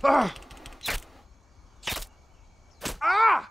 Ah! ah!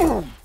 ah!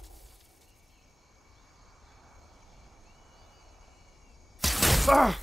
Ah!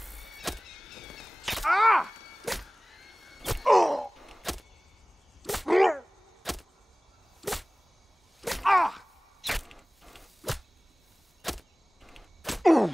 Oh!